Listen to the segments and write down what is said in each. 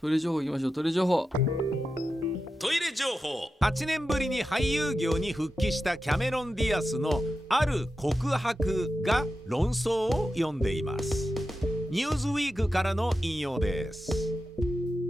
トイレ情報いきましょう。トイレ情報。トイレ情報。8年ぶりに俳優業に復帰したキャメロン・ディアスのある告白が論争を呼んでいます。ニューズウィークからの引用です。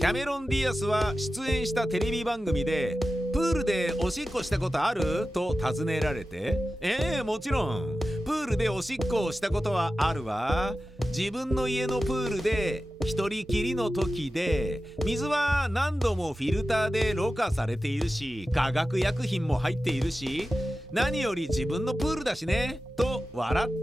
キャメロン・ディアスは出演したテレビ番組でプールでおしっこしたことある？と尋ねられて。ええー、もちろん。プールでおしっこをしたことはあるわ。自分の家のプールで一人きりの時で水は何度もフィルターでろ過されているし化学薬品も入っているし何より自分のプールだしね。と笑っ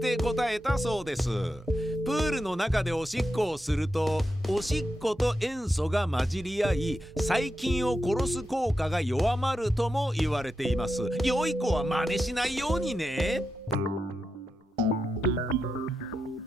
て答えたそうです。プールの中でおしっこをするとおしっこと塩素が混じり合い細菌を殺す効果が弱まるとも言われています。良い子は真似しないようにね。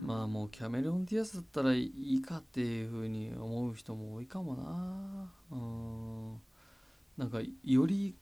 まあもうキャメロン・ディアスだったらいいかっていうふうに思う人も多いかもな。うん。なんかより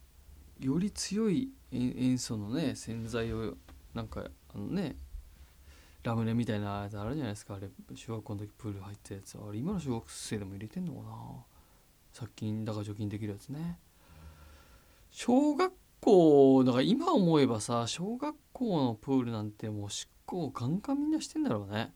より強い塩素のね洗剤をなんかあのねラムネみたいなやつあるじゃないですか。あれ小学校の時プール入ったやつ。あれ今の小学生でも入れてんのかな？殺菌だから除菌できるやつね。小学校だから今思えばさ小学校のプールなんてもう執行ガンガンみんなしてんだろうね。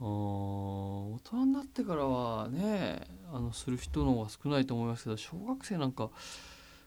うん大人になってからはねあのする人の方が少ないと思いますけど小学生なんか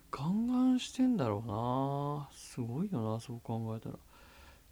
ガンガンしてんだろうな。すごいよなそう考えたら。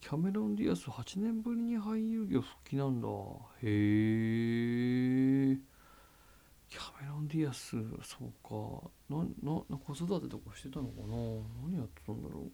キャメロン・ディアス8年ぶりに俳優業復帰なんだ。へえ。キャメロン・ディアスそうか。ななな子育てとかしてたのかな？何やってたんだろう？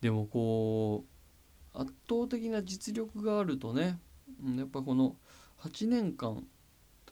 でもこう圧倒的な実力があるとねやっぱこの8年間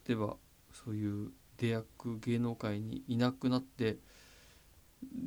例えばそういう出役芸能界にいなくなって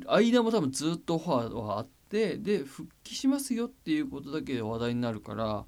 間も多分ずっとオファーはあっでで復帰しますよっていうことだけで話題になるから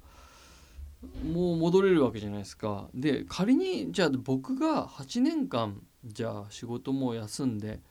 もう戻れるわけじゃないですか。で仮にじゃあ僕が8年間じゃあ仕事も休んで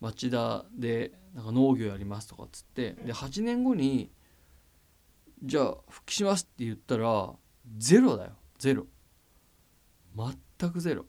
町田でなんか農業やりますとかっつってで8年後にじゃあ復帰しますって言ったらゼロだよ。ゼロ。全くゼロ。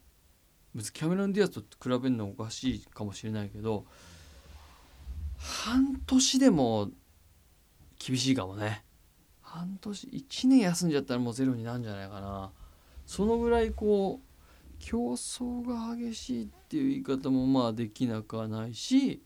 別にキャメロン・ディアスと比べるのおかしいかもしれないけど半年でも厳しいかもね。半年1年休んじゃったらもうゼロになるんじゃないかな。そのぐらいこう競争が激しいっていう言い方もまあできなくはないし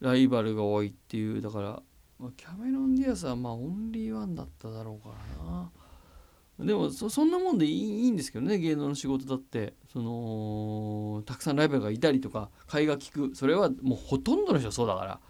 ライバルが多いっていうだから、キャメロン・ディアスはまあオンリーワンだっただろうからな。でもそんなもんでいいんですけどね芸能の仕事だって。そのたくさんライバルがいたりとか買いが利く。それはもうほとんどの人はそうだから。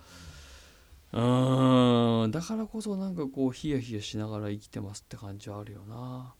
うん。だからこそなんかこうヒヤヒヤしながら生きてますって感じはあるよな。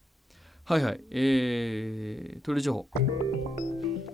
はいはい。えー、トイレ情報。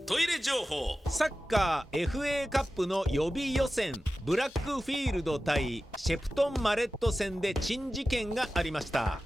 トイレ情報。サッカー FA カップの予備予選。ブラックフィールド対シェプトン・マレット戦で珍事件がありました。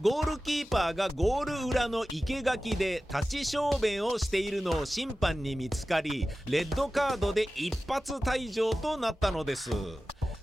ゴールキーパーがゴール裏の生垣で立ち小便をしているのを審判に見つかりレッドカードで一発退場となったのです。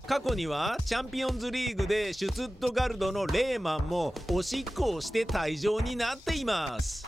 過去にはチャンピオンズリーグでシュツットガルドのレーマンもおしっこをして退場になっています。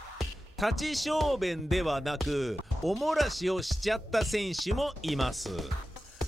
立ち小便ではなくおもらしをしちゃった選手もいます。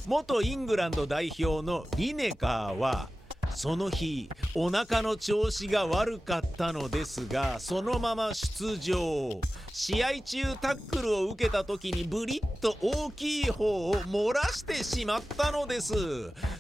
元イングランド代表のリネカーはその日お腹の調子が悪かったのですがそのまま出場。試合中タックルを受けた時にブリッと大きい方を漏らしてしまったのです。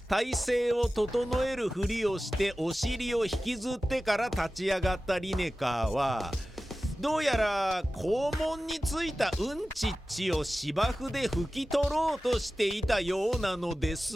体勢を整えるふりをしてお尻を引きずってから立ち上がったリネカーはどうやら肛門についたうんちっちを芝生で拭き取ろうとしていたようなのです。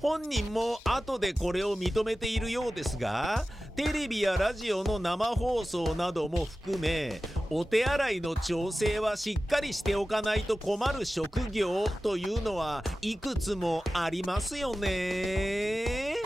本人も後でこれを認めているようですがテレビやラジオの生放送なども含めお手洗いの調整はしっかりしておかないと困る職業というのはいくつもありますよね。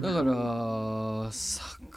だから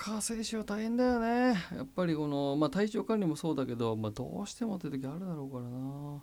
カー選手は大変だよね。やっぱりこの、まあ、体調管理もそうだけど、まあ、どうしてもって時あるだろうからな。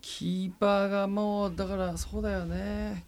キーパーがもうだからそうだよね。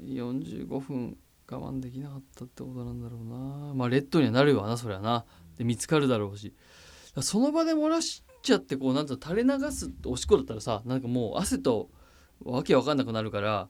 45分我慢できなかったってことなんだろうな。まあレッドにはなるわなそりゃな。で見つかるだろうし。その場で漏らしちゃってこうなんと垂れ流すおしっこだったらさなんかもう汗とわけわかんなくなるから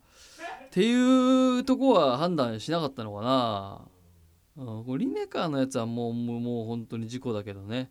っていうとこは判断しなかったのかな、うん、これリネカーのやつはもうもうもう本当に事故だけどね。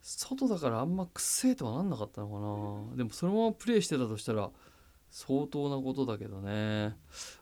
外だからあんまくせえとはなんなかったのかな。でもそのままプレイしてたとしたら相当なことだけどね。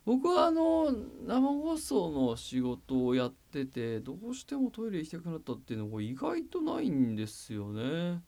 僕はあの生放送の仕事をやっててどうしてもトイレ行きたくなったっていうのが意外とないんですよね。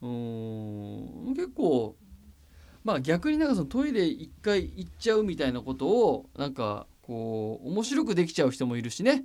うん。結構まあ逆になんかそのトイレ一回行っちゃうみたいなことをなんかこう面白くできちゃう人もいるしね。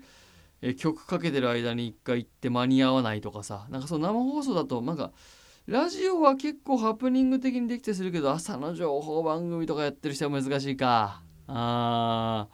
え曲かけてる間に一回行って間に合わないとかさ。なんかその生放送だとなんかラジオは結構ハプニング的にできてするけど朝の情報番組とかやってる人は難しいか。あ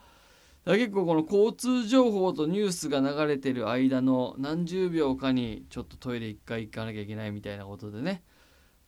だ結構この交通情報とニュースが流れてる間の何十秒かにちょっとトイレ一回行かなきゃいけないみたいなことでね。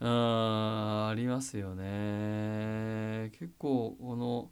あありますよね。結構この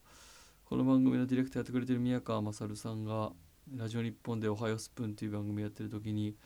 この番組のディレクターやってくれてる宮川勝さんが「ラジオ日本でおはようスプーン」という番組やってる時に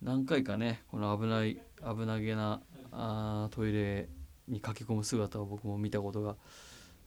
何回かねこの危ない危なげなあトイレに駆け込む姿を僕も見たことが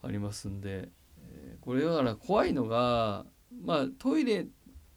ありますんで、え、これだから怖いのがまあトイレ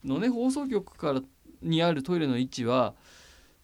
のね放送局からにあるトイレの位置は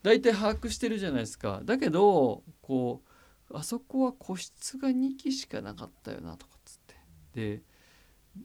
大体把握してるじゃないですか。だけどこうあそこは個室が2機しかなかったよなとかっつって。で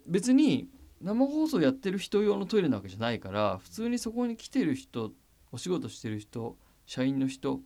別に生放送やってる人用のトイレなわけじゃないから普通にそこに来てる人お仕事してる人社員の人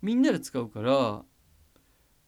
みんなで使うから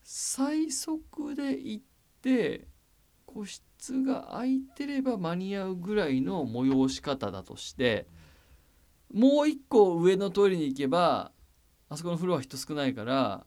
最速で行って個室が空いてれば間に合うぐらいの催し方だとしてもう一個上のトイレに行けばあそこのフロア人少ないから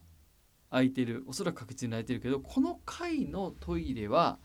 空いてる。おそらく確実に空いてるけどこの階のトイレは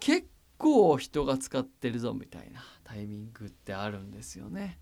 結構人が使ってるぞみたいなタイミングってあるんですよね。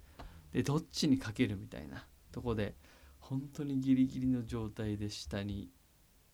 でどっちにかけるみたいなとこで本当にギリギリの状態で下に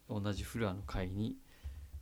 同じフロアの階に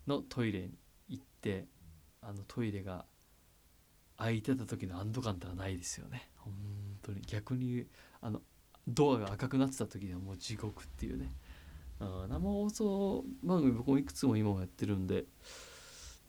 のトイレに行ってあのトイレが開いてた時の安堵感ってのはないですよね本当に逆にあのドアが赤くなってた時にはもう地獄っていうね生放送番組僕もいくつも今もやってるんで「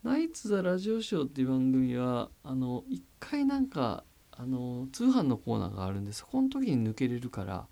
ナイツ・ザ・ラジオショー」っていう番組はあの一回なんかあの通販のコーナーがあるんでそこの時に抜けれるから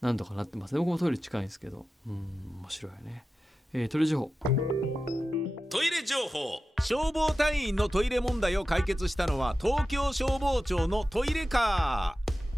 なんとかなってますね。僕もトイレ近いんですけど。うん面白いね、えー、トイレ情報。トイレ情報。消防隊員のトイレ問題を解決したのは東京消防庁のトイレカ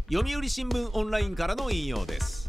ー。読売新聞オンラインからの引用です。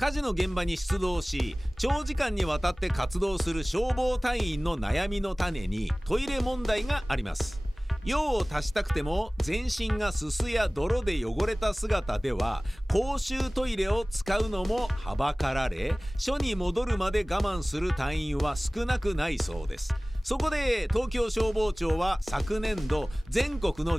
火事の現場に出動し長時間にわたって活動する消防隊員の悩みの種にトイレ問題があります。用を足したくても全身がすすや泥で汚れた姿では公衆トイレを使うのもはばかられ署に戻るまで我慢する隊員は少なくないそうです。そこで東京消防庁は昨年度全国の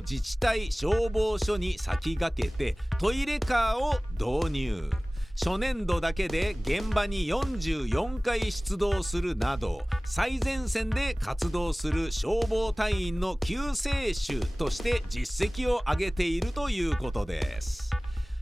自治体消防署に先駆けてトイレカーを導入。初年度だけで現場に44回出動するなど最前線で活動する消防隊員の救世主として実績を上げているということです。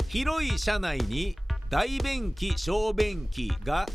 広い車内に大便器小便器が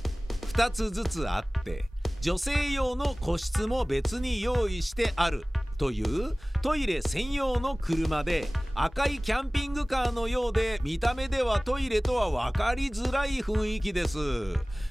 2つずつあって女性用の個室も別に用意してある。というトイレ専用の車で赤いキャンピングカーのようで見た目ではトイレとは分かりづらい雰囲気です。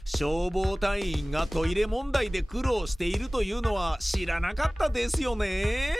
消防隊員がトイレ問題で苦労しているというのは知らなかったですよね。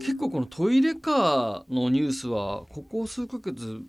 結構このトイレカーのニュースはここ数ヶ月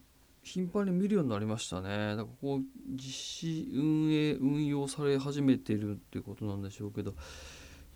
頻繁に見るようになりましたね。だからここ実施運営運用され始めてるっていうことなんでしょうけど。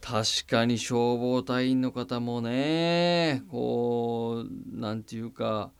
確かに消防隊員の方もねこうなんていうか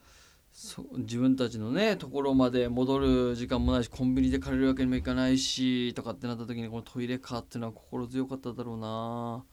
自分たちのねところまで戻る時間もないしコンビニで借りるわけにもいかないしとかってなった時にこのトイレかっていうのは心強かっただろうな。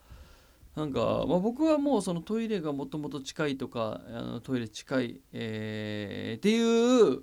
なんか、まあ、僕はもうそのトイレがもともと近いとかあのトイレ近い、えー、っていう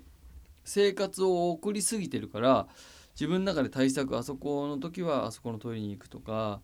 生活を送りすぎてるから自分の中で対策あそこの時はあそこのトイレに行くとか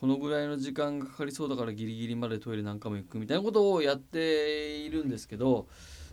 このぐらいの時間がかかりそうだからギリギリまでトイレ何回も行くみたいなことをやっているんですけど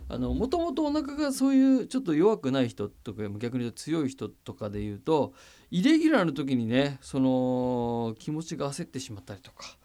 もともとお腹がそういうちょっと弱くない人とか逆に言うと強い人とかで言うとイレギュラーの時にねその気持ちが焦ってしまったりとか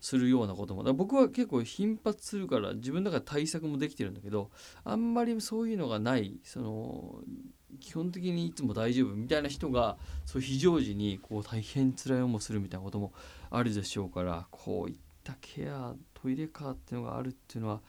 するようなことも。僕は結構頻発するから自分の中で対策もできてるんだけどあんまりそういうのがないその基本的にいつも大丈夫みたいな人がそう非常時にこう大変辛い思いするみたいなこともあるでしょうからこういったケアトイレカーっていうのがあるっていうのは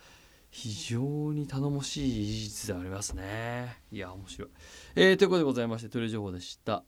非常に頼もしい事実でありますね。いや面白い、えー、ということでございましてトイレ情報でした。